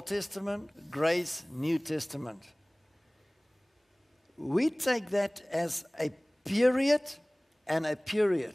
Old Testament, grace, New Testament. We take that as a period and a period.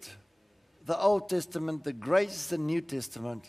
The Old Testament, the grace, the New Testament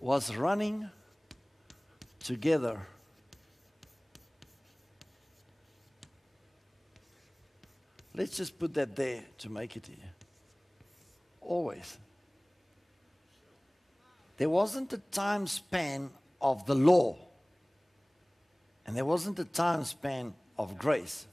was running together. Let's just put that there to make it here. Always. There wasn't a time span of the law, and there wasn't a time span of grace.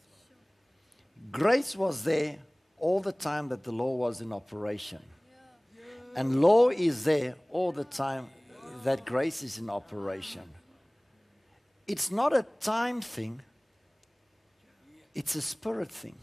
Grace was there all the time that the law was in operation. And law is there all the time that grace is in operation. It's not a time thing, it's a spirit thing.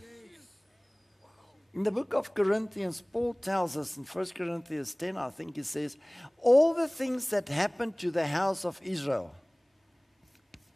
In the book of Corinthians, Paul tells us in 1 Corinthians 10, I think he says, all the things that happened to the house of Israel,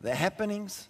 the happenings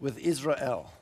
with Israel.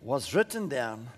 Was written down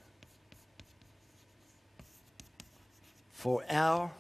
for our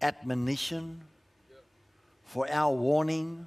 admonition for our warning,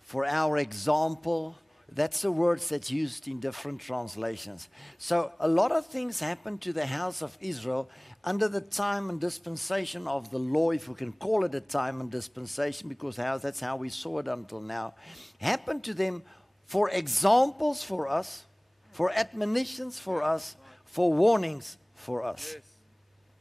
for our example. That's the words that's used in different translations. So a lot of things happened to the house of Israel under the time and dispensation of the law, if we can call it a time and dispensation, because how, that's how we saw it until now, happened to them for examples for us, for admonitions for us, for warnings for us. Yes.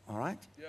All right? Yeah.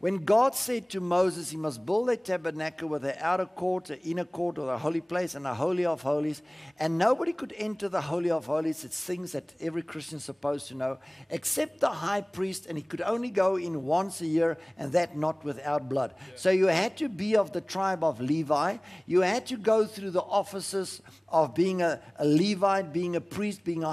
When God said to Moses, he must build a tabernacle with an outer court, an inner court, or a holy place, and a holy of holies, and nobody could enter the holy of holies, it's things that every Christian is supposed to know, except the high priest, and he could only go in once a year, and that not without blood. So you had to be of the tribe of Levi. You had to go through the offices of being a, a Levite, being a priest, being a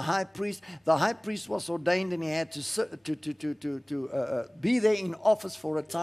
high priest. The high priest was ordained, and he had to, to, to, to, to, to uh, uh, be there in office for a time.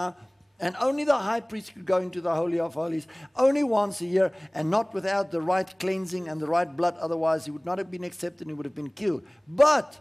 And only the high priest could go into the Holy of Holies only once a year and not without the right cleansing and the right blood. Otherwise, he would not have been accepted and he would have been killed. But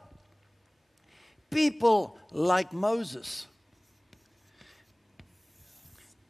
people like Moses,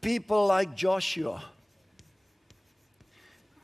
people like Joshua,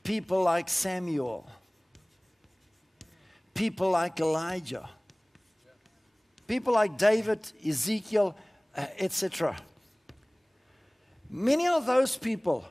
people like Samuel, people like Elijah, people like David, Ezekiel, uh, etc. Many of those people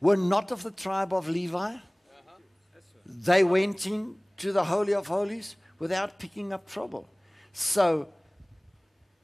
were not of the tribe of Levi. Uh-huh. They went into the Holy of Holies without picking up trouble. So,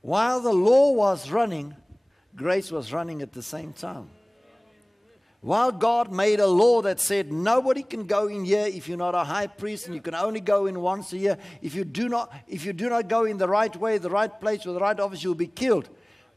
while the law was running, grace was running at the same time. While God made a law that said nobody can go in here if you're not a high priest and you can only go in once a year. If you do not, if you do not go in the right way, the right place, with the right office, you'll be killed.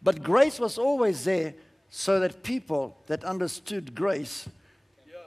But grace was always there so that people that understood grace,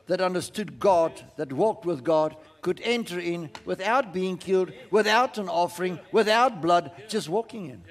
that understood God, that walked with God, could enter in without being killed, without an offering, without blood, just walking in.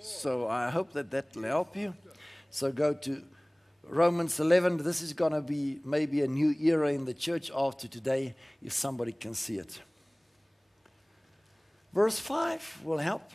So I hope that that will help you. So go to Romans 11. This is going to be maybe a new era in the church after today, if somebody can see it. Verse 5 will help.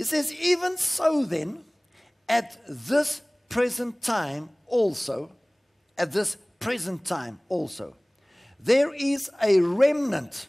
It says, Even so, then, at this present time also, at this present time also, there is a remnant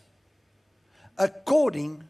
according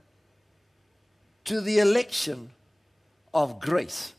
to the election of grace.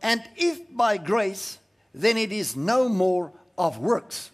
And if by grace, then it is no more of works.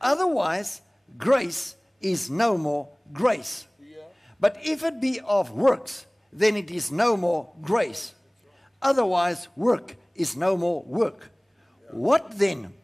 Otherwise, grace is no more grace. But if it be of works, then it is no more grace. Otherwise, work is no more work. What then?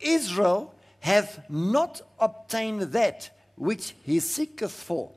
Israel hath not obtained that which he seeketh for,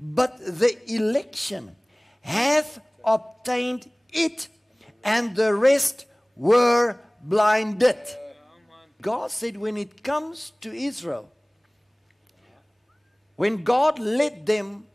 but the election hath obtained it, and the rest were blinded. God said, when it comes to Israel, when God led them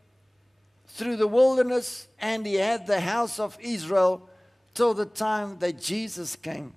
through the wilderness and he had the house of Israel till the time that Jesus came,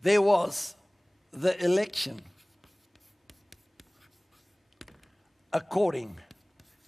there was the election according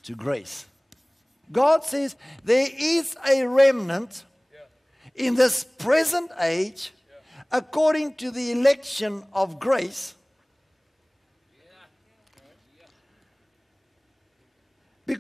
to grace. God says there is a remnant in this present age according to the election of grace.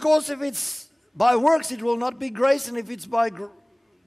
Because if it's by works, it will not be grace, and if it's by gr-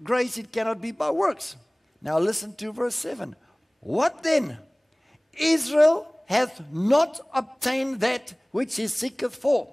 grace, it cannot be by works. Now listen to verse 7. What then? Israel hath not obtained that which he seeketh for,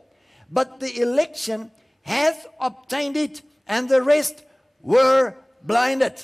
but the election hath obtained it, and the rest were blinded.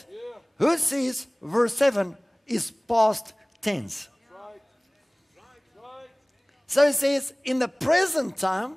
Who sees verse 7 is past tense. Right. Right. Right. So it says, in the present time,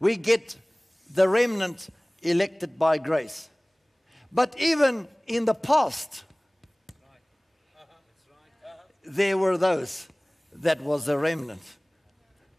we get the remnant elected by grace. But even in the past, there were those that was a remnant.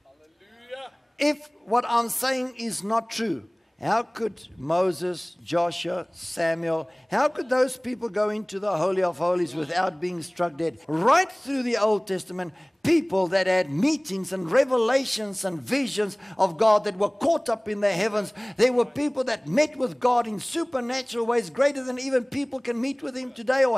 Hallelujah. If what I'm saying is not true, how could Moses, Joshua, Samuel, how could those people go into the Holy of Holies without being struck dead? Right through the Old Testament, people that had meetings and revelations and visions of God that were caught up in the heavens. There were people that met with God in supernatural ways, greater than even people can meet with Him today or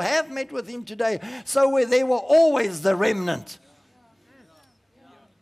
have met with Him today. So where they were always the remnant,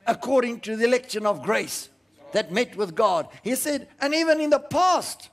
according to the election of grace that met with God. He said, and even in the past,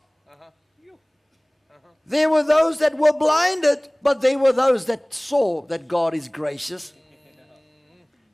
there were those that were blinded, but there were those that saw that God is gracious.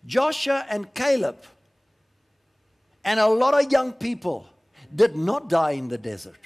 Joshua and Caleb and a lot of young people did not die in the desert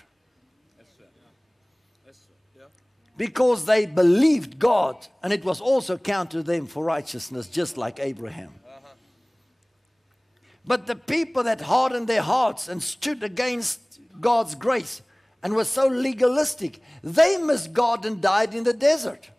because they believed God and it was also counted to them for righteousness, just like Abraham. But the people that hardened their hearts and stood against God's grace and were so legalistic, they missed God and died in the desert.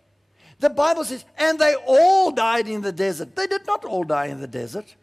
The Bible says, and they all died in the desert. They did not all die in the desert.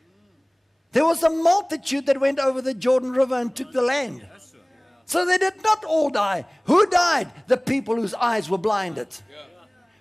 There was a multitude that went over the Jordan River and took the land. So they did not all die. Who died? The people whose eyes were blinded.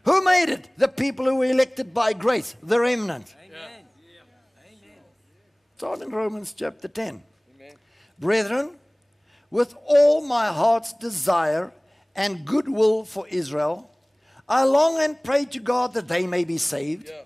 Who made it? The people who were elected by grace, the remnant. Start in Romans chapter 10. Amen. Brethren, with all my heart's desire and goodwill for Israel, I long and pray to God that they may be saved. Yeah.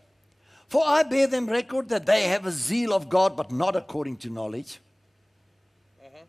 For I bear them record that they have a zeal of God, but not according to knowledge. Uh-huh.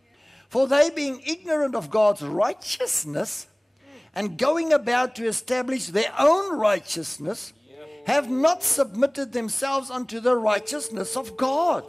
For they, being ignorant of God's righteousness and going about to establish their own righteousness, have not submitted themselves unto the righteousness of God.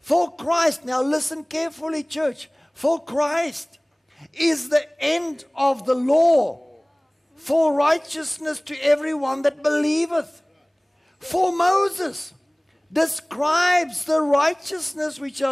For Christ, now listen carefully, church. For Christ is the end of the law for righteousness to everyone that believeth. For Moses describes the righteousness which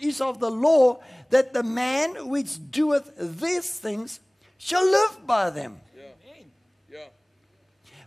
is of the law, that the man which doeth these things shall live by them. Yeah. Yeah.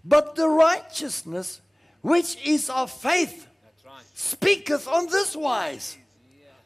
But the righteousness which is of faith speaketh on this wise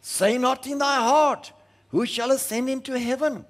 Say not in thy heart, Who shall ascend into heaven?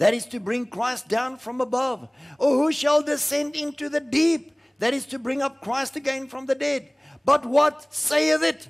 That is to bring Christ down from above. Or who shall descend into the deep? That is to bring up Christ again from the dead. But what saith it?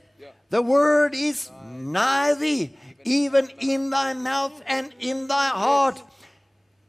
The word is nigh thee, even in thy mouth and in thy heart.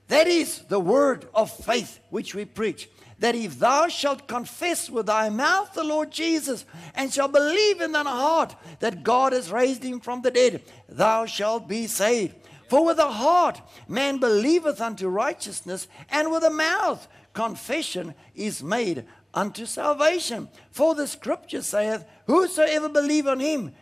That is the word of faith which we preach. That if thou shalt confess with thy mouth the Lord Jesus and shalt believe in thine heart that God has raised him from the dead, thou shalt be saved. For with the heart man believeth unto righteousness, and with the mouth confession is made unto salvation. For the scripture saith, Whosoever believe on him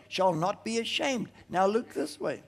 shall not be ashamed. Now look this way.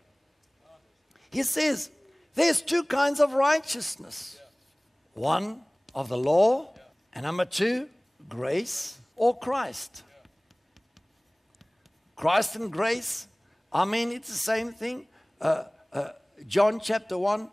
He says, There's two kinds of righteousness one of the law, and number two, grace or Christ. Christ and grace, I mean, it's the same thing. Uh, uh, John chapter 1,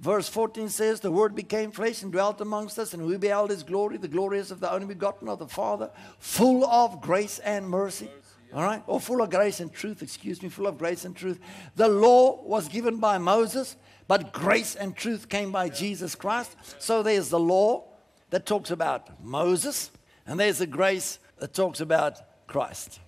verse 14 says, The Word became flesh and dwelt amongst us, and we beheld His glory. The glory is of the only begotten of the Father, full of grace and mercy. All right? Or full of grace and truth, excuse me, full of grace and truth. The law was given by Moses, but grace and truth came by Jesus Christ. So there's the law, that talks about Moses, and there's the grace that talks about Christ.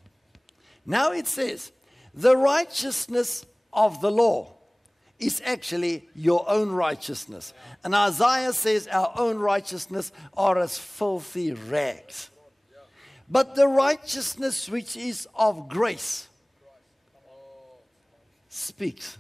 Now it says, the righteousness of the law is actually your own righteousness. And Isaiah says our own righteousness are as filthy rags. But the righteousness which is of grace speaks.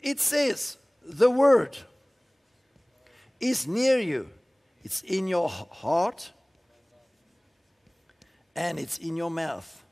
It says, the word is near you. It's in your heart and it's in your mouth.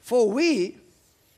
For we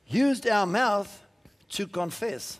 used our mouth to confess.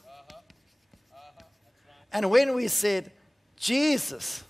And when we said, Jesus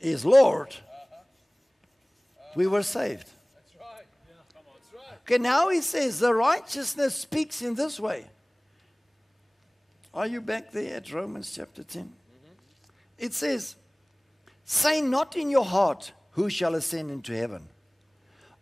is Lord, we were saved. Okay, now he says the righteousness speaks in this way. Are you back there at Romans chapter 10? It says, Say not in your heart, Who shall ascend into heaven?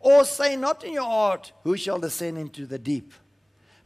Or say not in your heart, Who shall descend into the deep?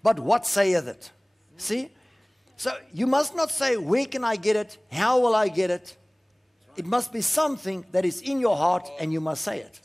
But what saith it? See? So you must not say, Where can I get it? How will I get it? It must be something that is in your heart and you must say it.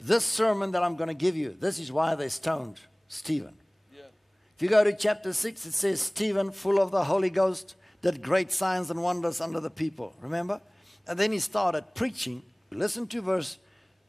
This sermon that I'm going to give you, this is why they stoned Stephen. If you go to chapter 6, it says, Stephen, full of the Holy Ghost, did great signs and wonders under the people. Remember? And then he started preaching. Listen to verse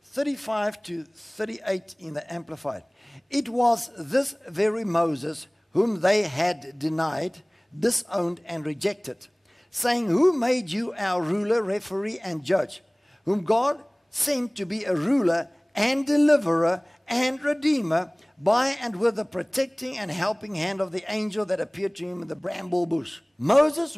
35 to 38 in the Amplified. It was this very Moses whom they had denied, disowned, and rejected, saying, Who made you our ruler, referee, and judge? Whom God sent to be a ruler and deliverer and redeemer by and with the protecting and helping hand of the angel that appeared to him in the bramble bush. Moses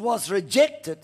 was rejected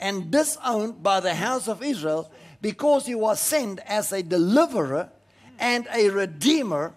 and disowned by the house of Israel because he was sent as a deliverer and a redeemer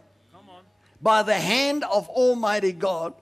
by the hand of Almighty God.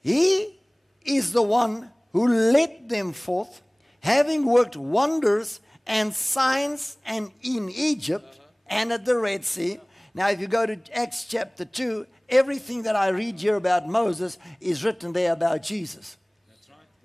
He is the one who led them forth, having worked wonders and signs and in Egypt and at the Red Sea. Now, if you go to Acts chapter 2, everything that I read here about Moses is written there about Jesus.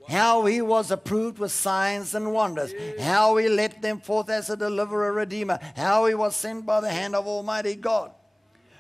How he was approved with signs and wonders. How he led them forth as a deliverer, redeemer. How he was sent by the hand of Almighty God.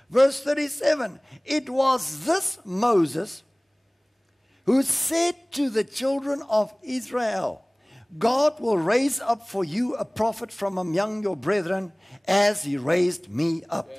Verse 37 It was this Moses who said to the children of Israel, God will raise up for you a prophet from among your brethren as he raised me up.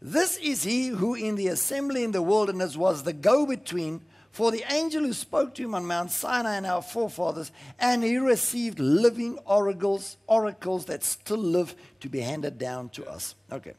This is he who in the assembly in the wilderness was the go between for the angel who spoke to him on Mount Sinai and our forefathers, and he received living oracles, oracles that still live to be handed down to us. Okay.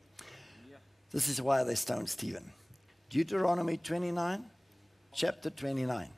This is why they stoned Stephen. Deuteronomy 29, chapter 29,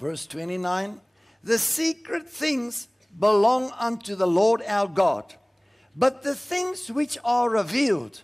verse 29. The secret things belong unto the Lord our God, but the things which are revealed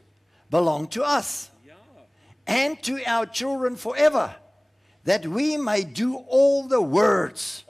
belong to us and to our children forever, that we may do all the words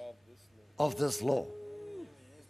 of this law.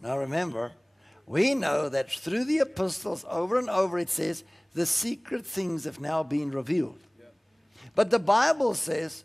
Now remember, we know that through the epistles, over and over, it says the secret things have now been revealed. But the Bible says,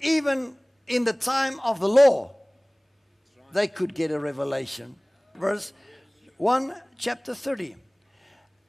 even in the time of the law, they could get a revelation. Verse 1, chapter 30.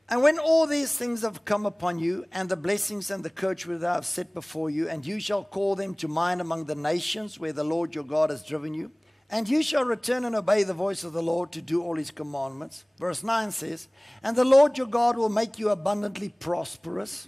And when all these things have come upon you, and the blessings and the curse which I have set before you, and you shall call them to mind among the nations where the Lord your God has driven you, and you shall return and obey the voice of the Lord to do all his commandments. Verse 9 says, And the Lord your God will make you abundantly prosperous.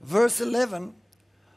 Verse 11,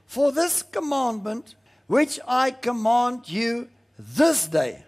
For this commandment which I command you this day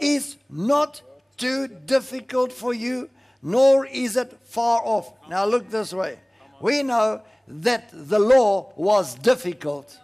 is not too difficult for you, nor is it far off. Now look this way. We know that the law was difficult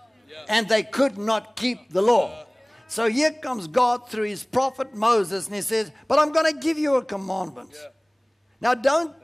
and they could not keep the law. So here comes God through his prophet Moses and he says, But I'm going to give you a commandment. Now don't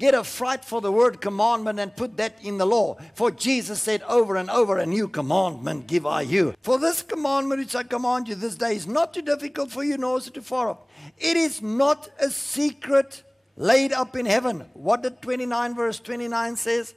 get a fright for the word commandment and put that in the law. For Jesus said over and over, A new commandment give I you. For this commandment which I command you this day is not too difficult for you, nor is it too far off. It is not a secret laid up in heaven. What did 29 verse 29 says?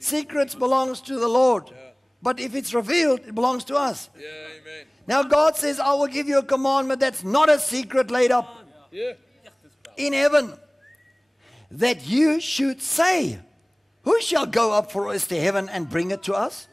Secrets belongs to the Lord. But if it's revealed, it belongs to us. Yeah, amen. Now God says, I will give you a commandment that's not a secret laid up Yeah. in heaven. That you should say, Who shall go up for us to heaven and bring it to us?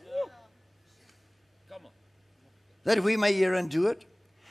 That we may hear and do it.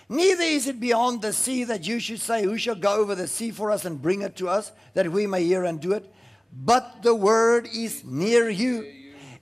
Neither is it beyond the sea that you should say, Who shall go over the sea for us and bring it to us, that we may hear and do it? But the word is near you,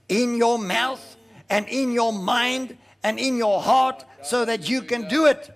in your mouth and in your mind and in your heart, so that you can do it.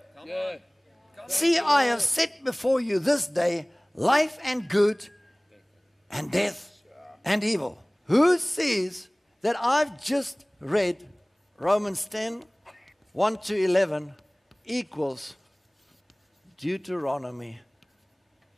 See, I have set before you this day life and good, and death and evil. Who sees that I've just read Romans 10 1 to 11 equals Deuteronomy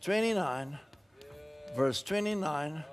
29, verse 29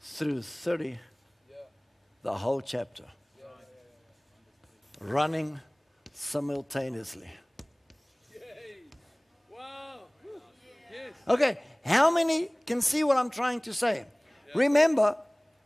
through 30, the whole chapter, running simultaneously. Wow. Yes. Okay, how many can see what I'm trying to say? Remember,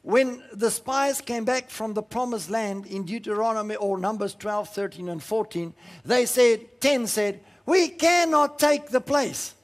when the spies came back from the promised land in Deuteronomy or Numbers 12, 13, and 14, they said, 10 said, We cannot take the place.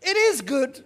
It is good,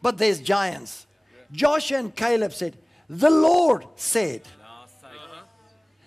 but there's giants. Joshua and Caleb said, The Lord said.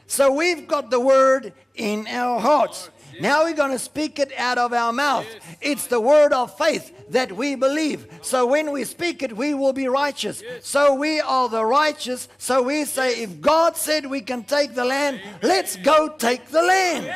So we've got the word in our hearts. Now we're going to speak it out of our mouth. It's the word of faith that we believe. So when we speak it, we will be righteous. So we are the righteous. So we say, if God said we can take the land, let's go take the land.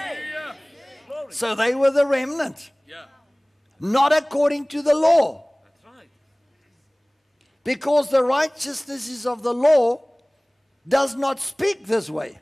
So they were the remnant, not according to the law. Because the righteousness of the law does not speak this way.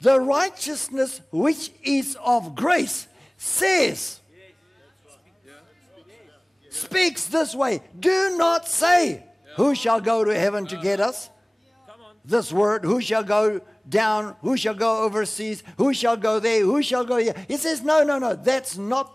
The righteousness which is of grace says, speaks this way. Do not say, Who shall go to heaven to get us? This word, who shall go down? Who shall go overseas? Who shall go there? Who shall go here? He says, No, no, no. That's not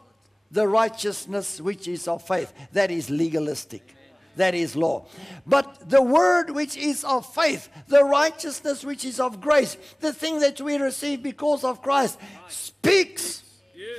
the righteousness which is of faith. That is legalistic. That is law. But the word which is of faith, the righteousness which is of grace, the thing that we receive because of Christ, speaks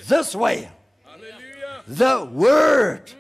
this way. Hallelujah. The word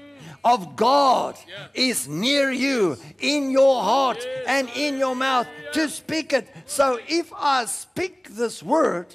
of God is near you, in your heart and in your mouth to speak it. So if I speak this word,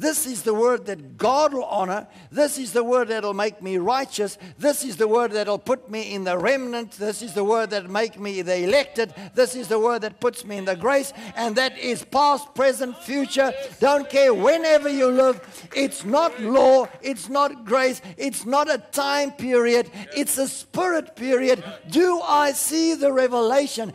this is the word that God will honor. This is the word that'll make me righteous. This is the word that'll put me in the remnant. This is the word that make me the elected. This is the word that puts me in the grace. And that is past, present, future. Don't care whenever you live. It's not law. It's not grace. It's not a time period. It's a spirit period. Do I see the revelation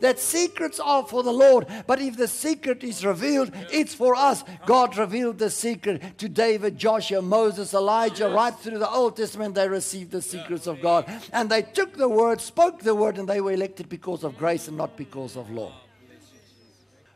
that secrets are for the Lord? But if the secret is revealed, it's for us. God revealed the secret to David, Joshua, Moses, Elijah, right through the Old Testament. They received the secrets of God. And they took the word, spoke the word, and they were elected because of grace and not because of law.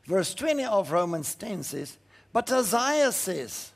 Verse 20 of Romans 10 says, But Isaiah says,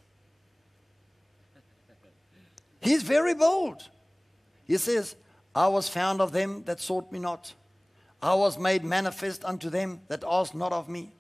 He's very bold. He says, I was found of them that sought me not. I was made manifest unto them that asked not of me.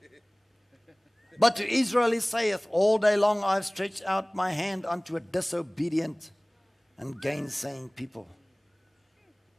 But to Israel he saith, All day long I have stretched out my hand unto a disobedient and gainsaying people.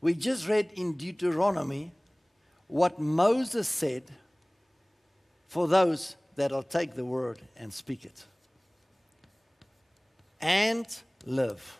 We just read in Deuteronomy what Moses said for those that'll take the word and speak it. And live.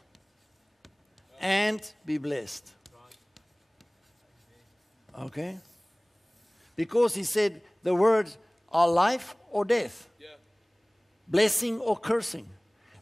And be blessed. Okay? Because he said the words are life or death, Yeah. blessing or cursing.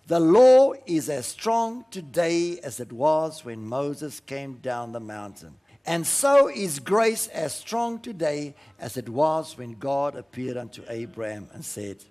The law is as strong today as it was when Moses came down the mountain. And so is grace as strong today as it was when God appeared unto Abraham and said,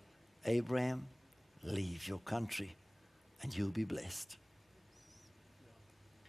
Abraham, leave your country and you'll be blessed.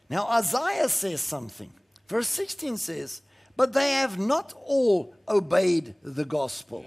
Now, Isaiah says something. Verse 16 says, But they have not all obeyed the gospel.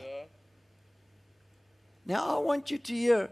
Now, I want you to hear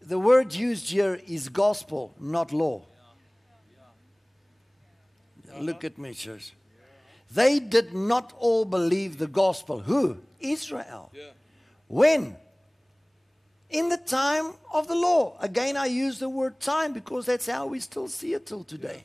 the word used here is gospel, not law. Look at me, church. They did not all believe the gospel. Who? Israel. When? In the time of the law. Again, I use the word time because that's how we still see it till today.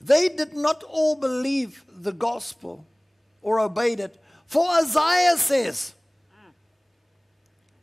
They did not all believe the gospel or obeyed it. For Isaiah says,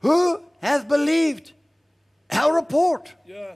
Who hath believed our report? Yeah.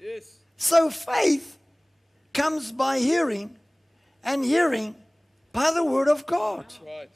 Yes. So faith comes by hearing, and hearing by the word of God. Right.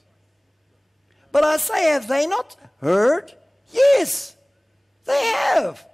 But I say, have they not heard? Yes, they have.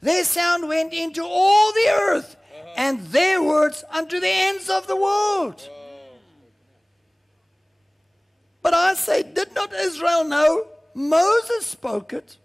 Their sound went into all the earth, uh-huh. and their words unto the ends of the world. But I say, did not Israel know? Moses spoke it.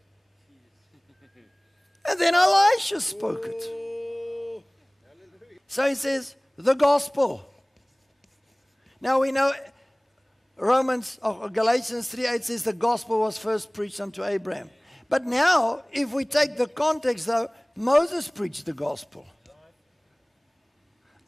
And then Elisha spoke it. Oh. So he says, the gospel. Now we know Romans or Galatians 3 8 says the gospel was first preached unto Abraham. But now, if we take the context though, Moses preached the gospel.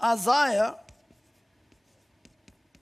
Isaiah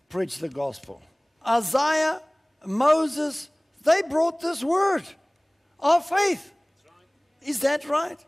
preached the gospel. Isaiah, Moses, they brought this word of faith. Is that right?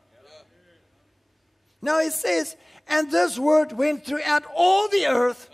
Now it says, and this word went throughout all the earth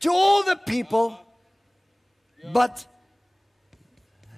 to all the people, but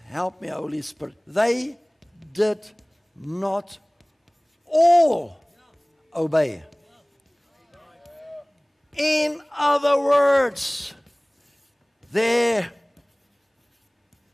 help me, Holy Spirit, they did not all obey. In other words, there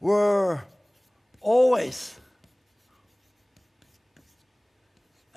were always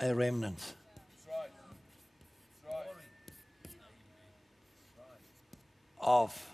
a remnant. Of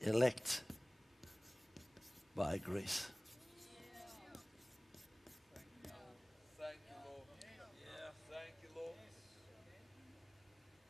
elect by grace.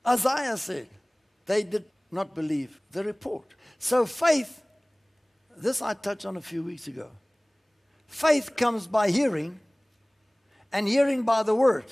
Isaiah said they did not believe the report. So faith, this I touched on a few weeks ago. Faith comes by hearing, and hearing by the word.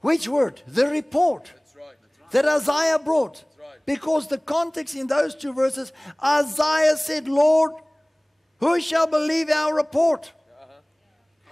Which word? The report That's right. That's that right. Isaiah brought. right. Because the context in those two verses, Isaiah said, Lord, who shall believe our report? Uh-huh.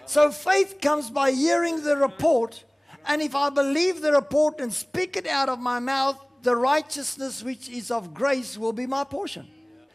So faith comes by hearing the report, and if I believe the report and speak it out of my mouth, the righteousness which is of grace will be my portion.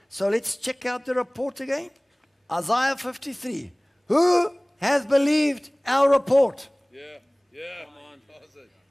So let's check out the report again. Isaiah 53. Who has believed our report? Yeah. Yeah. Come on.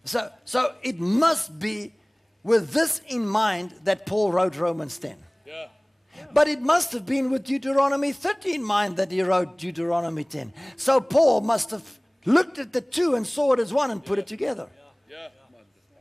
So, so it must be with this in mind that Paul wrote Romans 10. Yeah. But it must have been with Deuteronomy 30 in mind that he wrote Deuteronomy 10. So Paul must have looked at the two and saw it as one and put it together. Yeah.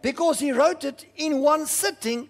Because he wrote it in one sitting,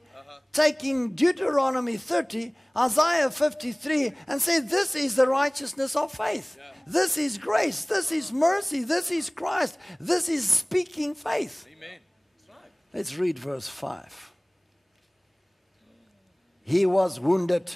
taking Deuteronomy 30, Isaiah 53, and say, This is the righteousness of faith. This is grace. This is mercy. This is Christ. This is speaking faith. Amen. Right. Let's read verse 5. He was wounded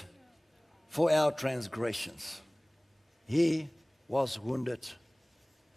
for our transgressions. He was wounded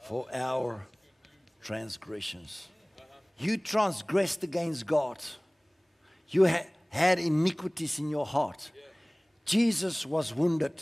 for our transgressions. You transgressed against God. You ha- had iniquities in your heart. Jesus was wounded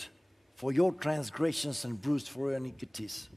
for your transgressions and bruised for your iniquities.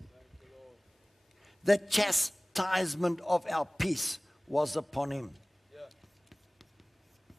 The chastisement of our peace was upon him.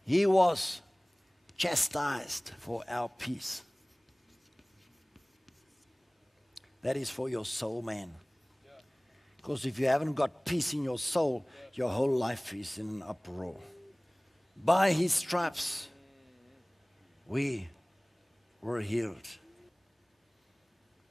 He was chastised for our peace. That is for your soul, man. Because if you haven't got peace in your soul, your whole life is in an uproar. By his stripes, we were healed.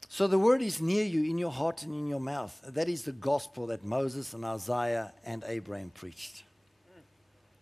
So the word is near you, in your heart and in your mouth. That is the gospel that Moses and Isaiah and Abraham preached.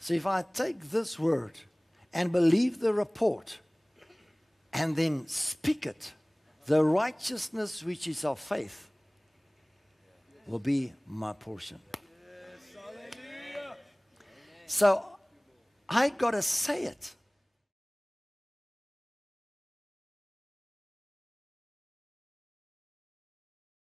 So if I take this word and believe the report and then speak it, the righteousness which is of faith will be my portion. So I got to say it.